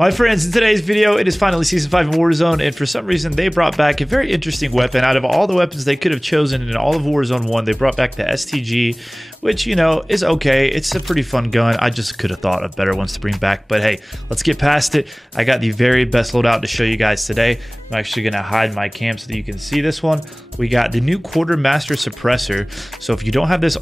My friends, in today's video, it is finally Season 5 of Warzone, and for some reason, they brought back a very interesting weapon. Out of all the weapons they could have chosen in all of Warzone 1, they brought back the STG, which, you know, is okay. It's a pretty fun gun. I just could have thought of better ones to bring back, but hey, let's get past it. I got the very best loadout to show you guys today. I'm actually going to hide my cam so that you can see this one. We got the new Quartermaster Suppressor, so if you don't have this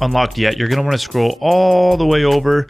unlocked yet, you're going to want to scroll all the way over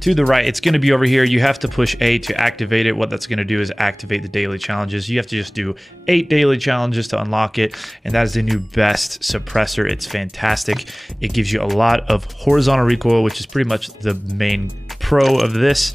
to the right. It's going to be over here. You have to push A to activate it. What that's going to do is activate the daily challenges. You have to just do eight daily challenges to unlock it. And that is the new best suppressor. It's fantastic. It gives you a lot of horizontal recoil, which is pretty much the main pro of this.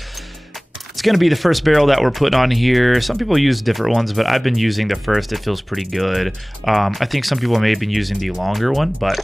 It's going to be the first barrel that we're putting on here. Some people use different ones, but I've been using the first. It feels pretty good. Um, I think some people may have been using the longer one, but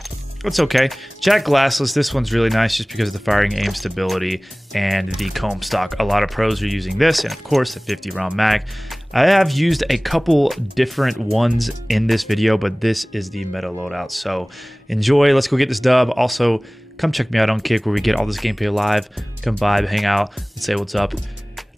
it's okay. JAK Glassless, this one's really nice just because of the firing aim stability and the comb stock. A lot of pros are using this, and of course the 50 round mag. I have used a couple different ones in this video, but this is the meta loadout. So enjoy. Let's go get this dub. Also, come check me out on Kick where we get all this gameplay live. Come vibe, hang out, and say what's up.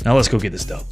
Now let's go get this dub.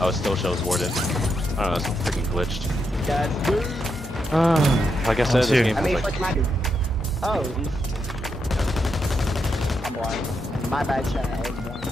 Oh, it still shows warded. I don't know, it's freaking glitched. Uh, like I said, this here. game I mean, like... I oh. I'm blind. My bad, chat. I was blind.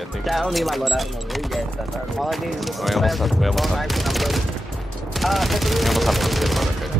I think... I don't need my loadout. No, you guys got that. All I need is this Oh, we almost have- we almost have- I'm good. Uh, We almost have to get one, okay.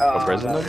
Uh, prison them?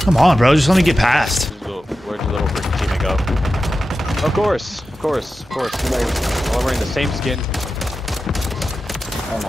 Come on, bro. Just let me get past. Where's your little, where'd your little freaking teammate go? Of course, of course, of course. All wearing the same skin. Oh, no.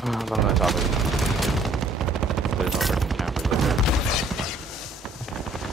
Uh, what am There's no freaking campers right there.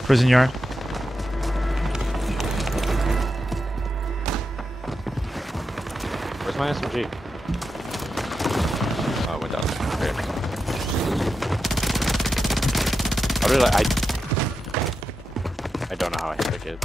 Prison yard. Where's my SMG? Oh, it went down. Okay. How did I... I... I don't know how I hit the kid.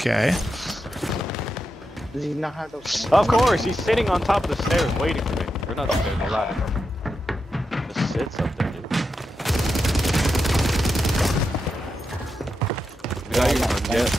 Okay. Does he not have those? Of course, he's sitting on top of the stairs waiting for me. Or not the stairs, the Did I even.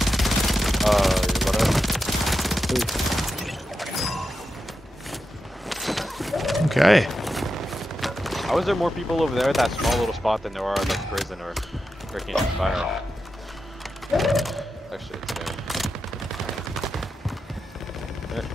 Uh, whatever. Okay. How is there more people over there at that small little spot than there are at like prison or freaking fire? Actually, it's there. There.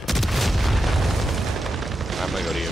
I'm gonna go to you.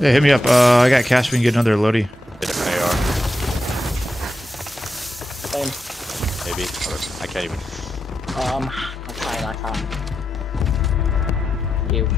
Yeah, hit me up. Uh, I got cash. We can get another Lodi. Get an AR, Same. maybe. I can't even. Um, I'm fine, I'm fine. You.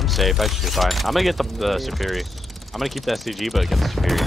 I'm safe. I should be fine. I'm gonna get the, the superior. I'm gonna keep the STG, but get the superior.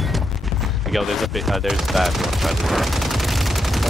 We go. There's a bit. Uh, there's that. You want to try the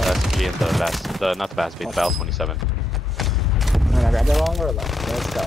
the STG and the Bass. The not the BAS-B. The BAL-27. I'm gonna grab the longer or left. Let's go.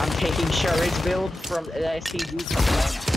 I'm taking Shurredz's build from the STG from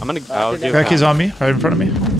I'm gonna. Uh, I'll did give. that- Crack is on me, right in front of me.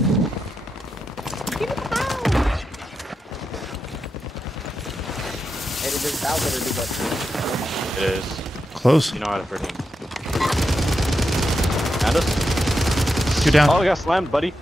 It is out there to. It is. Close. You know how to freaking. And us. You're down. Oh, I got slammed, buddy.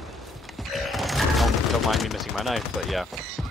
Don't, don't mind me missing my knife, but yeah.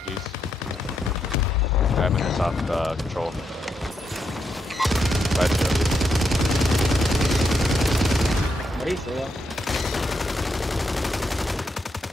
Jeez. Grabbing this off uh, control. Right, What do you say?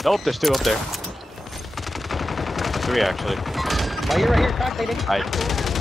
Nope, there's two up there. Three actually. Oh, you're right here, crack, lady. I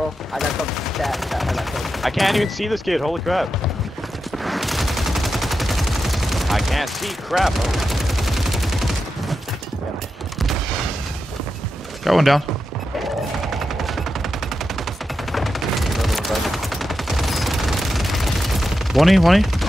Bro, I got some chat, chat, I got some. I can't even see this kid. Holy crap! I can't see crap. Got one down. One one Nice.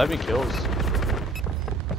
11 kills.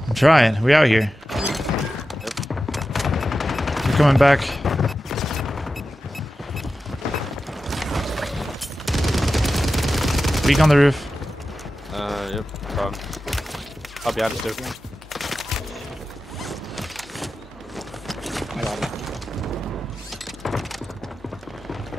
I'm trying. We out here. We're coming back. Weak on the roof. Uh, yep. Wrong. Up behind us, too. I got it.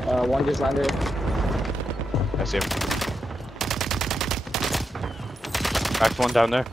Uh, one just landed. I see him. Cracked one down there.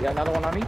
Yeah, another one on me?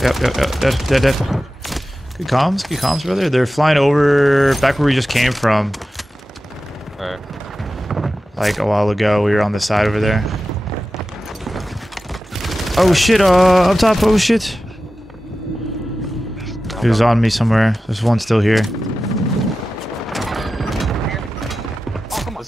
Yep, yep, yep. Dead, dead, dead. Good comms, good comms, brother. They're flying over back where we just came from. Alright. Like a while ago, we were on the side over there. Oh shit! Uh, up top. Oh shit! He was on me somewhere. There's one still here.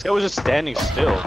This guy was just standing still. Oh,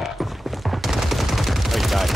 he died.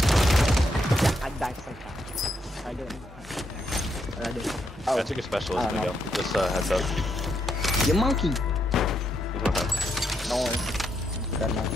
I died sometimes. I do. I do. Oh, I took a specialist, I don't know. Miguel. Just uh, heads up. you monkey. No worries. Good enough.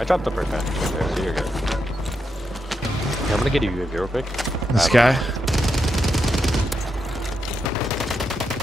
I dropped the bird patch right there, so you're good. Yeah, I'm gonna get you a UAV real quick. This guy.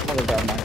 I'll go grab mine.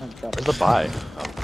I'm dropping. Where's the buy? Oh,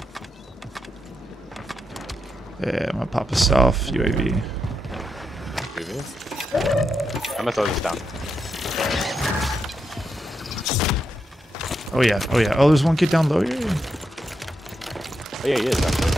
Yeah, I'm gonna pop a self UAV. UAV? I'm gonna throw this down. Oh yeah, oh yeah. Oh, there's one kid down low here. Oh yeah, he is actually.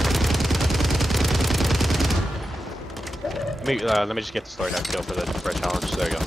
Let me uh, let me just get the story down kill for the for a challenge. There you go.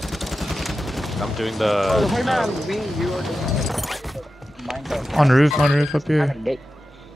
I'm doing the. Oh, hey uh, man, me, you are doing On roof, on roof up here. Gate.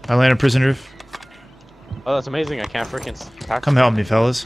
I landed prison roof. Oh, that's amazing! I can't freaking attack. Come help me, fellas.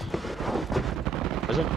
Is it?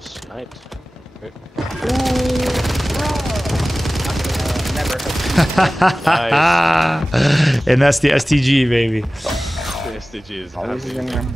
Sniped. Nice. And that's the STG, baby. The STG is Always happy. in them.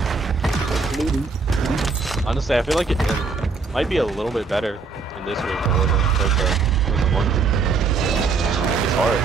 Honestly, I feel like it, it might be a little bit better in this way than it was in the one. It's hard.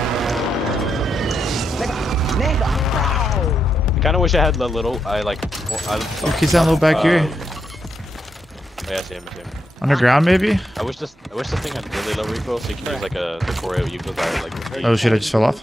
Nigga, I kind of wish I had a little. I like. Well, I, Oh, he's down low back uh, here. Oh yeah, I see him. I see him. Underground, maybe? I wish this. I wish this thing had really low recoil, so you can use like a the Coreo Euclid like. Oh shit, I just fell off.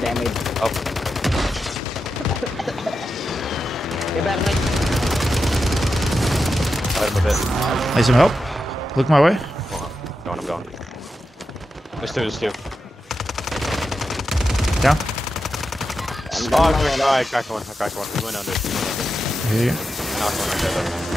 Damn it. Oh, Get back, Nick. I hit him a bit. Need some help? Look my way. Going, I'm going. There's two, there's two. Down. Oh, I cracked, oh, I cracked one. I cracked one. He went under. Here you go. Knocked one right there though.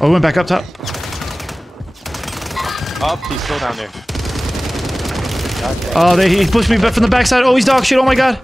Oh, we went back up top. Up, he's still down there. Oh, they, he pushed me back from the backside. Oh, he's dog shit. Oh my god.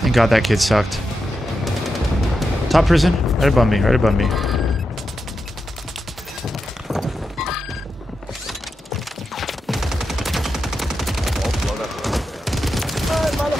Thank god that kid sucked. Top prison. Right above me. Right above me.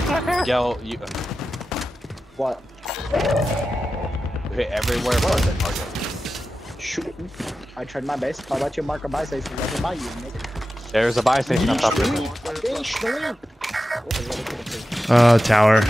Yo, you What? hit everywhere but the target. Shoot. I tried my best. How about you mark a buy station? Let me buy you, nigga. There's a buy station on top of it. The. Uh, tower.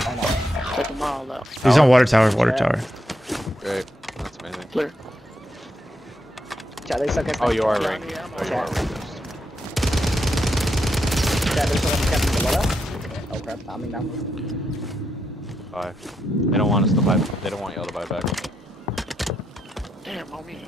Take them all out. He's on water tower. Water Yeah. tower. Great. That's amazing. Clear. Chat, they suck at Oh, you are Yeah, ranked. yeah, I'm Oh, you are alright. ranked. Chat, there's someone kept in the water. Crap, I mean now. Buy. They don't want us to buy. They don't want y'all to buy back. Damn, homie.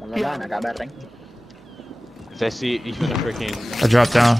Never mind, I got bad thing. If they see even a freaking I dropped down.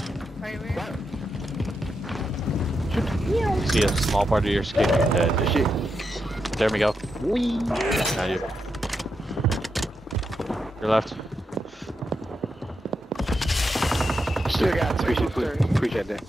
see a small part of your skin, you're dead. Shit. There we go. Wee. Now you. Your left. Still got two. Appreciate, Appreciate appreciate that.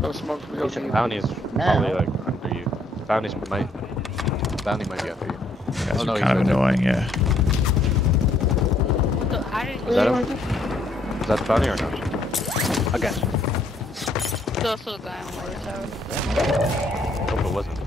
Go smoke from your team. Bounty's probably like under you. Bounty's might. Bounty might be after you. Guys Oh, no, kind of annoying, yeah. What the- I didn't Is that him? Is that the bounty or no? I got you. There's also a guy on water tower. Hope it wasn't.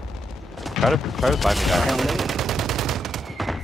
Try to try to find me Can't guy. wait.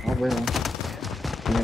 Oh, really? Give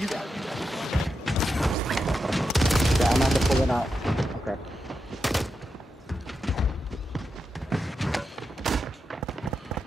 me a minute. Oh, come on. Yeah, I'm about to pull it out. Okay.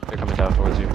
They're coming down towards you.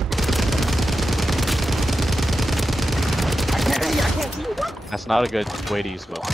I can't see, I can't see. What? That's not a good way to use smoke.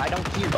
I don't hear.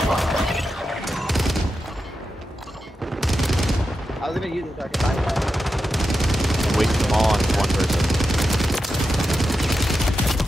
I was gonna use it so I could find that. Waste them all on one person.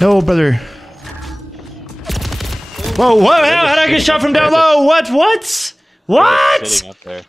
No, brother. Whoa, what? How, how'd I get shot from down low? What? What? What? Sitting up there.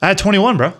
I had 21, bro.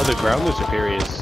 Oh, the ground loot superior is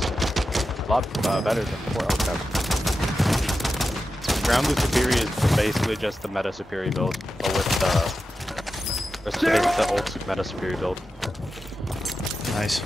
a lot uh, better than before. Okay. Ground loot superior is basically just the meta superior build, but with the or it's the old meta superior build. Nice.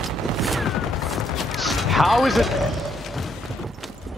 How is it?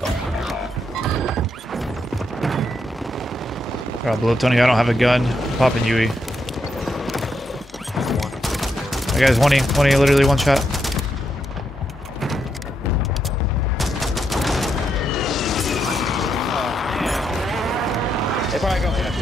Oh, Alright, below Tony, I don't have a gun. Popping Yui. That guy's 20, 20, literally one shot.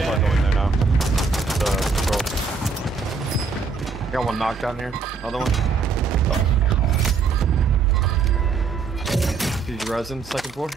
People are going there now. The control. Got one knocked down here. Another one. Did you resin second floor?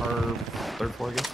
Or third floor, I guess?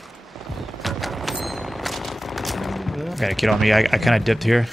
Got a kid on me. I, I kind of dipped here.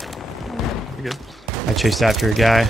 I chased after a guy.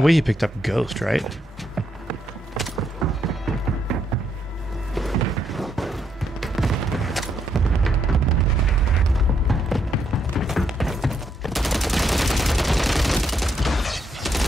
The way he picked up Ghost, right?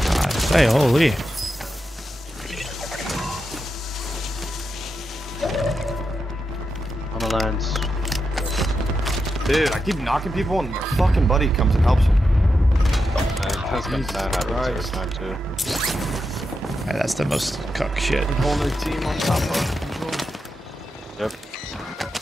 I say, holy. on the lands. Dude, I keep knocking people and their fucking buddy comes and helps them. And that's gonna Jesus that happens time too. Yeah, that's the most cuck shit. Whole new team on top of control. Yep.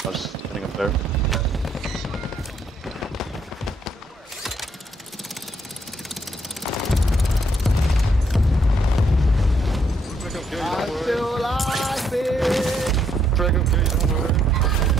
I was hitting up there.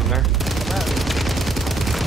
In there.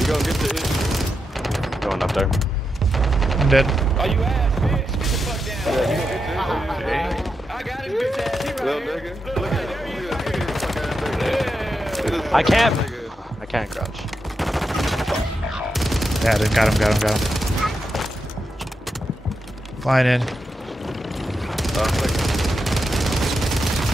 You gonna get the. Going up there. I'm dead. I can't. I can't crouch. Yeah, I got him, got him, got him. Flying in.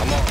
I'm on.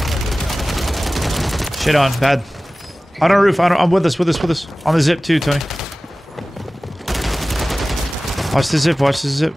Shit on, bad. On our roof, on, I'm with us, with us, with us. On the zip too, Tony. Watch the zip, watch the zip.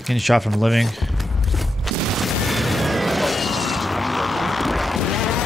Getting shot from living.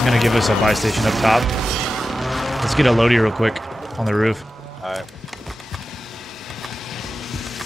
Gonna give us a buy station up top. Let's get a loadie real quick on the roof. Alright.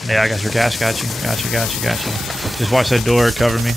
Yeah, I got your cash. Got you. Got you. Got you. Got you. Just watch that door. Cover me.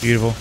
Beautiful.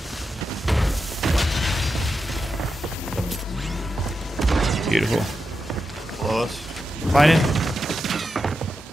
Beautiful. Us. Flying in.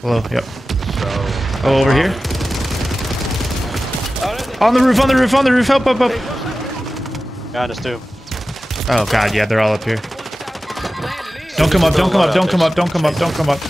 Hello. Yep. So. Oh, over uh, here. On the roof. On the roof. On the roof. Help! Up! Up! Got us too. Oh God. Yeah, they're all up here. Don't come up. Don't come up. Don't come up. Don't come up. Don't come up. The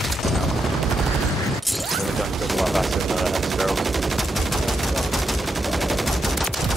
gun goes a lot faster than the next barrel.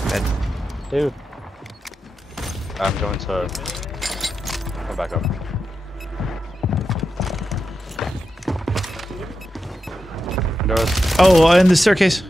Dead. Dude. I'm going to come back up. Under. Oh, in the staircase.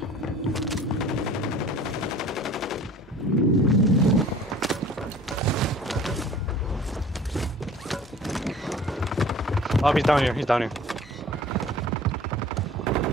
Oh, he's down here. He's down here.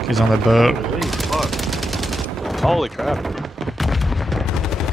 He's on the boat. Holy fuck. Holy crap.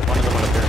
One of them went up here.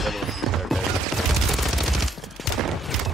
The other one's there, okay.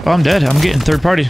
Oh, I'm dead. I'm getting third party.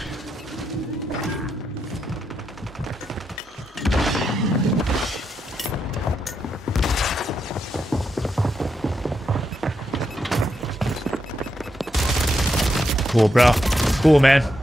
Cool, bro. Cool, man.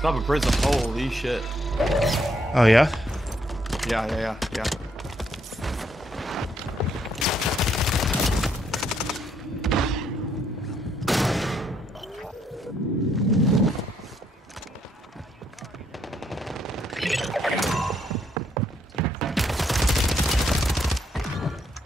Top of prison. Holy shit. Oh, yeah? Yeah, yeah, yeah, yeah.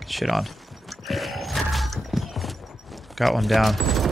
Shit on. Got one down.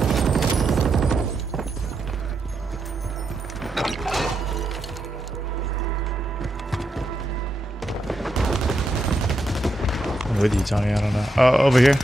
With you, Tony. I don't know. Oh, over here.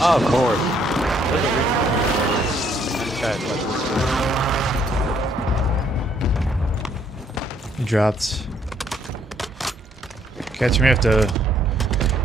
Oh, of course. There's a re- This guy is like- He dropped. Catch me. Have to.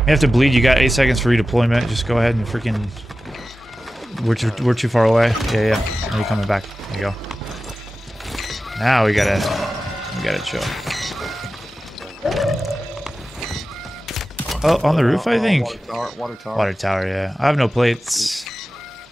You have to bleed. You got eight seconds for redeployment. Just go ahead and freaking. We're too, we're too far away. Yeah, yeah. Now you coming back. There you go. Now we gotta. We gotta chill. Oh, on the roof, I Uh, think. Water tower. Water tower. Water tower. Yeah. I have no plates.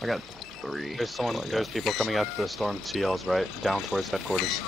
I got three. There's someone. There's people coming out the storm CLs right down towards headquarters.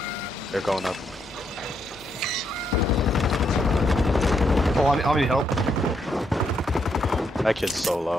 They're going up. Oh, I need, I need help. That kid's so low.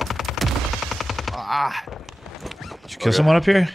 Ah. Did you kill Okay. someone up here?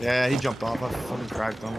Yeah, he jumped off. I fucking cracked him.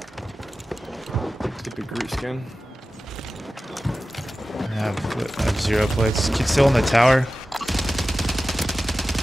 Stupid Groot skin. I have, I have zero plates. Kid still in the tower.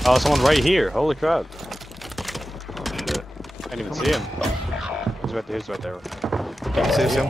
Oh, someone right here. Holy crap. Oh shit. I didn't even see him. He's right there. He's right there. Save him.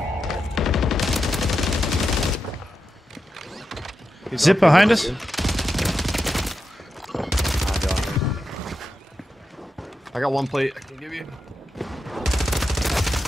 He's Zip behind us. I got one plate. I can give you.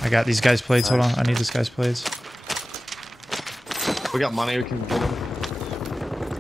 I got these guys' plates. Hold on. I need this guy's plates. We got money. We can get them.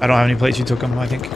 I don't have any plates. You took them, I think.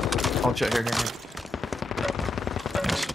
I'll check here. Here. here. Thanks.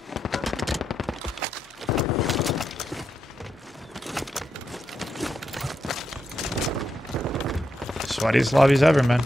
Sweatiest lobbies ever, man.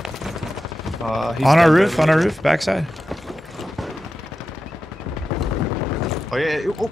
Uh, he's on our roof, on our roof, backside. Oh yeah. yeah. Oh.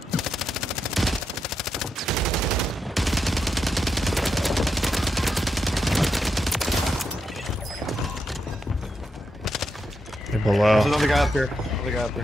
They're There's another guy up here. Another guy up here.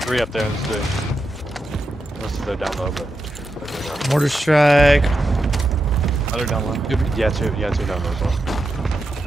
Three up there. There's three. Most of they're down low, but. Mortar strike. Other down low. Yeah, two. Yeah, two down low as well.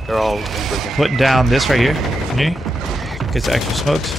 They're all in prison. Putting down this right here. get Gets extra smokes.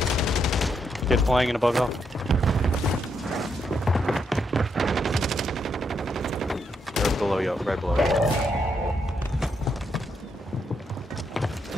Get flying in above hill. They're below you, right below you.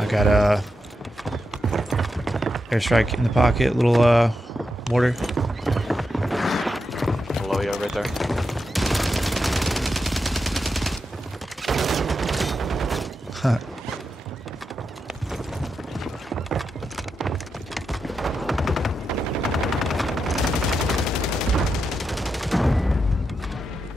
I got a airstrike in the pocket. Little uh mortar.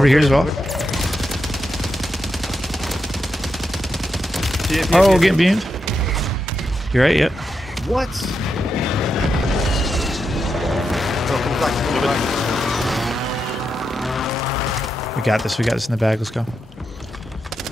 Over here as well. TNT, Oh, TNT. getting beamed. You're right. Yep. What? Come back, come back. We got this. We got this in the bag. Let's go.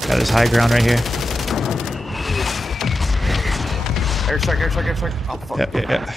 Got this high ground right here. Airstrike, airstrike, airstrike. Oh, fuck. Yep, yeah, yeah.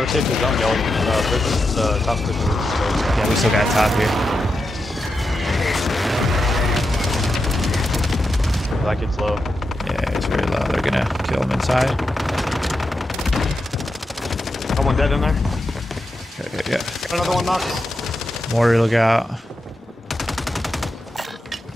Or safe the zone, y'all. Uh, prison, the top prison. Yeah, we still got top here. Black kid's low. Yeah, it's very low. They're gonna kill him inside. Someone dead in there. Okay, okay, yeah. Another one knocked. Mortar, look out.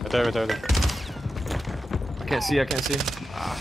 Right there, right there, right there. I can't see, I can't see. Ah.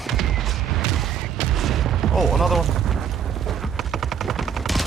Oh, another one.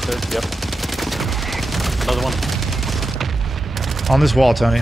There, Yep. Another one. On this wall, Tony.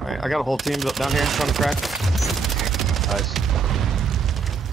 Alright, I got a whole team down here trying to crack. Nice.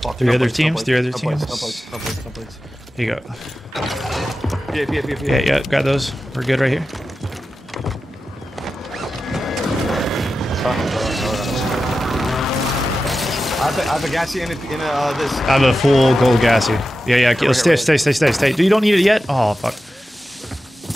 Fuck, Three no other place, teams, place, three other no teams. No place, no place, no place. Here you go. Yeah, yeah, yeah, Yeah, yeah, got those. We're good right here. It's fine. I have, a, I have a gassy in, a, in a, uh, this. I have a full gold gassy. Yeah, yeah. here, stay, right stay, stay, stay, stay. You don't need it yet? Oh, fuck.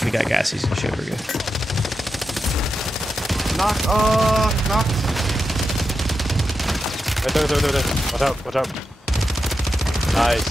We got gassies and shit. We're good. Knock, uh, knock. Right there, right there, there. Watch out, watch out. Nice.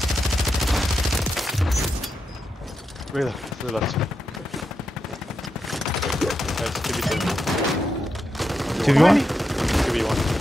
Really left, really left. 2v2. 2v1? 2v1.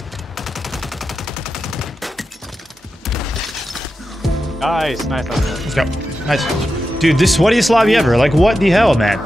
Nice, nice, nice. Let's go. Nice. Dude, this sweatiest lobby ever. Like, what the hell, man?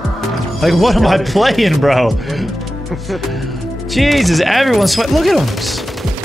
Like, what am I playing, bro? Jesus, everyone's sweat. Look at him.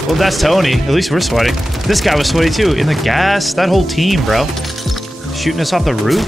Well, that's Tony. At least we're sweaty. This guy was sweaty too. In the gas, that whole team, bro. Shooting us off the roof.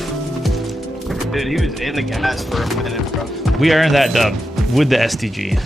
Dude, he was in the gas for a minute, bro. We earned that dub with the STG.